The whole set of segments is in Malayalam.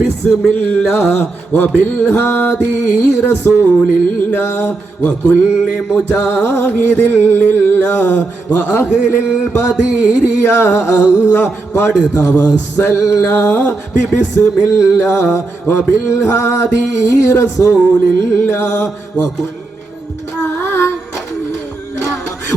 بسم الله وبالهادي رسول الله وكل مجاهد لله وأهل البدير يا الله قد توسلنا ببسم الله وبالهادي رسول الله وكل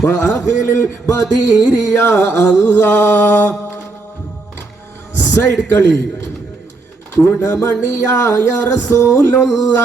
وأهل البدير يا الله سيد كليل ഗുണമണിയായ റസൂലുള്ള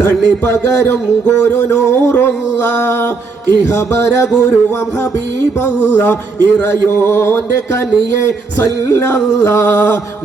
തണി പകരും ഗുരുനൂറുള്ള ഇഹബര ഗുരുവം ഹബീബല്ല ഇറയോന്റെ കനിയെ സല്ലല്ല.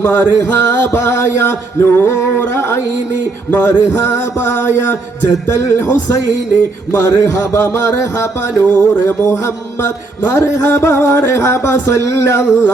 മർഹബായ നൂറ ഐനി മർഹബായ ജദൽ ഹുസൈനി മർഹബ മർഹബ നൂർ മുഹമ്മദ് മർഹബ മർഹബ സല്ലല്ല.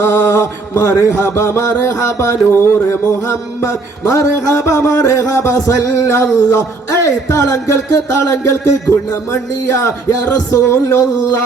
മർഹബ മർഹബ നൂർ മുഹമ്മദ് മർഹബ മർഹബ സല്ലല്ല. ഏയ് തളങ്ങൾക്ക് തളങ്ങൾക്ക് ഗുണമണിയ റസൂലുള്ള.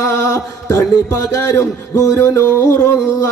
തണി പകരും ഗുരുനൂറുള്ള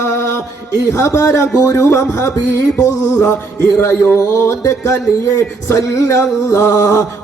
ഇഹബര ഗുരുവം ഹബീബുള്ള. ഇറയോന്റെ കനിയെ സല്ലല്ല.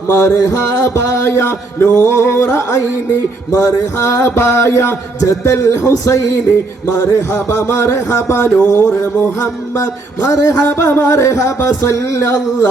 മർഹബായ നൂറ ഐനി മർഹബായ ജദൽ ഹുസൈനി. മർഹബ മർഹബ നൂർ മുഹമ്മദ്. മർഹബ മർഹബ സല്ലല്ല.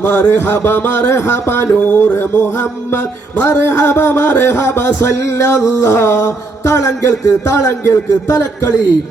മർഹബ മർഹബ നൂർ മുഹമ്മദ്. മർഹബ മർഹബ സല്ലല്ലാ. താളങ്ങൾക്ക് താളങ്ങൾക്ക് തലക്കളി.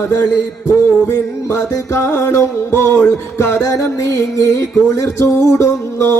കദളിപ്പൂവിൻ മത് കാണുമ്പോൾ കഥനം നീങ്ങി കുളിർ ചൂടുന്നു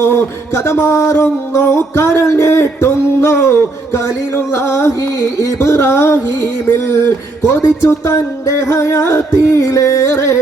കഥ മാറുന്നു കരൾ ഞെട്ടുന്നു കലിലുള്ളാഹി ഇബ്രാഹീമിൽ കൊതിച്ചു തന്റെ ഹയാത്തിയിലേറെ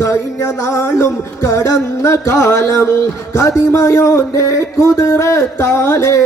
കഴിഞ്ഞ നാളും കടന്ന കാലം കതിമയോന്റെ കുതിരത്താലെ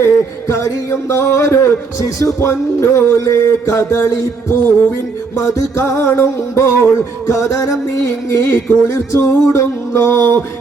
കഴിയുന്നോരു ശിശു പൊന്നൂലെ കദളിപ്പൂവിൻ മത് കാണുമ്പോൾ കഥനം നീങ്ങി കുളിർ ചൂടുന്നു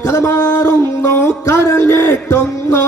കഥ മാറുന്നു കരൾ ഞെട്ടുന്നു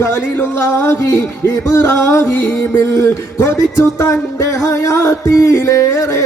കലിലുള്ളാഹി ഇബ്രാഹീമിൽ കൊതിച്ചു തന്റെ ഹയാത്തിയിലേറെ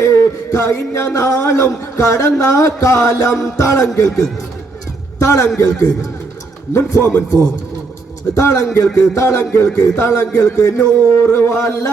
കഴിഞ്ഞ നാളും കടന്ന കാലം തളങ്കൽക്ക് തളങ്കൽക്ക് മുൻഫോ മുൻഫോ. തളങ്കൽക്ക് തളങ്കൽക്ക് തളങ്കൽക്ക് നൂറ് വല്ല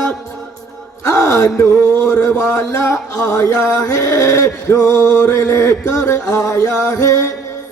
नूर वाला आया है नूर लेकर आया है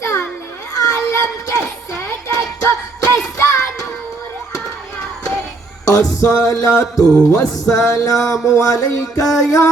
साले आलम कैसे देखो कैसा नूर आया है अस्सलातु वस्सलामु अलैका या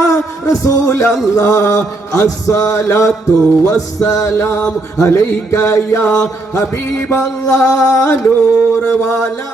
रसूल अल्लाह अस्सलातु वस्सलामु अलैका या हबीब अल्लाह नूर वाला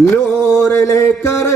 नूर लेकर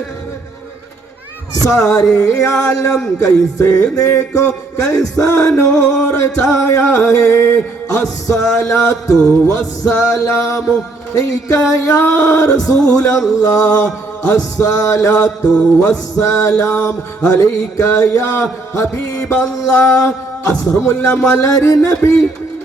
सारे आलम कैसे देखो कैसा नूर छाया है अस्सलातु वस्सलामु अलैका या रसूल अल्लाह अस्सलातु वस्सलाम अलैका या हबीब अल्लाह असरमुल्ला मलर नबी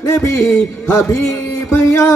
नबी हबीब या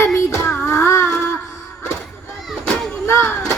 മധുരമിതാ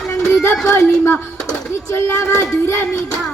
ലങ്കൃത പൊലിമ ഒതിച്ചുള്ള മധുരമിതാ.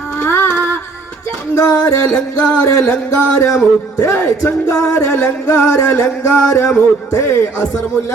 ലങ്കാര ലങ്കാര ലങ്കാര മുത്തേ ചങ്കാര ലങ്കാര ലങ്കാര മുത്തേ അസർമുല്ല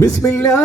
ബിസ്മില്ലാ.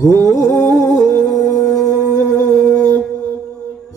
ഹോ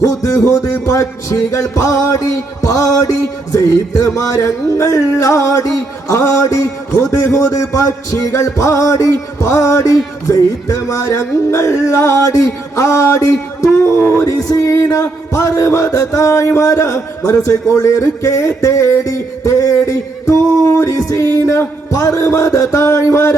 ഹുദ് ഹുദ് പക്ഷികൾ പാടി പാടി ജെയ്ത്ത് മരങ്ങൾ ആടി ആടി ഹുദ് ഹുദ് പക്ഷികൾ പാടി പാടി ജെയ്ത്ത് മരങ്ങൾ ആടി ആടി തൂരി സീന പർവത തായ്മര മനസ്സ് കൊളിറുക്കെ തേടി തേടി തൂരി സീന പർവത താഴ്വര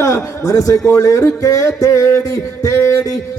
മനസ്സ് കൊളിറുക്കെ തേടി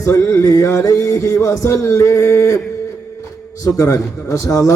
صل عليه وسلم ശുക്രൻ മഷാല്ല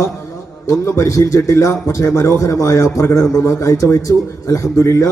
ഒന്നും പരിശീലിച്ചിട്ടില്ല പക്ഷേ മനോഹരമായ പ്രകടനം നമ്മൾ കാഴ്ചവെച്ചു അലഹമില്ല